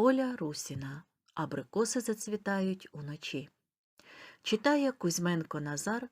Оля Русіна. Абрикоси зацвітають уночі. Читає Кузьменко Назар,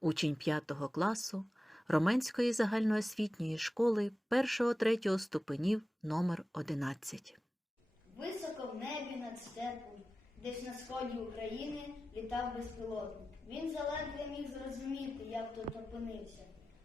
учень 5 класу Роменської загальноосвітньої школи 1-3 ступенів номер 11. Високо в небі над степом, десь на сході України літав безпілотник. Він заледве міг зрозуміти, як тут опинився.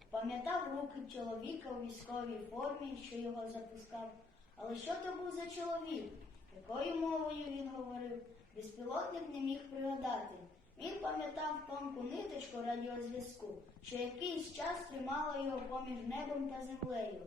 Пам'ятав руки чоловіка у військовій формі, що його запускав. Але що то був за чоловік? Якою мовою він говорив? Безпілотник не міг пригадати. Він пам'ятав тонку ниточку радіозв'язку, що якийсь час тримала його поміж небом та землею.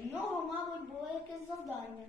У нього, мабуть, було якесь завдання.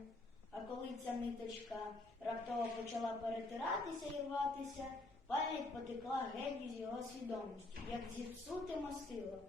А коли ця ниточка раптово почала перетиратися і рватися, пам'ять потекла геть із його свідомості, як зіпсуте мастило.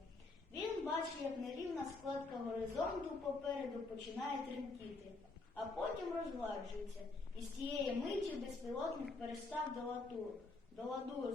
Він бачив, як нерівна складка горизонту попереду починає тремтіти, а потім розгладжується. І з цієї миті безпілотник перестав до ладу, до ладу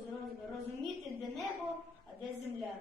розуміти, де небо, а де земля.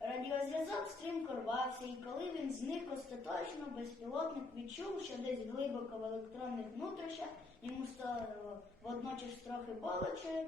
Радіозв'язок стрімко рвався, і коли він зник остаточно, безпілотник відчув, що десь глибоко в електронних внутрішнях йому стало водночас трохи боляче,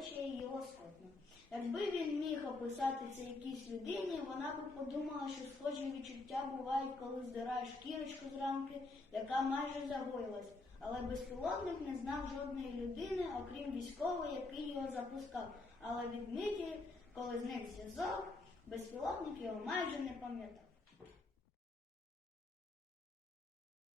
боляче і лоскотно. Якби він міг описати це якійсь людині, вона б подумала, що схожі відчуття бувають, коли здираєш шкірочку з рамки, яка майже загоїлась. Але безпілотник не знав жодної людини, окрім військової, який його запускав. Але від миті, коли зник зв'язок, безпілотник його майже не пам'ятав.